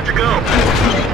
Got to go.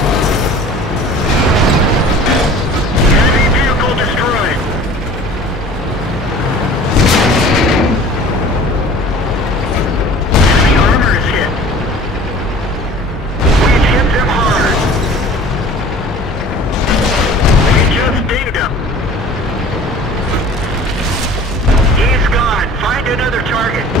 another target.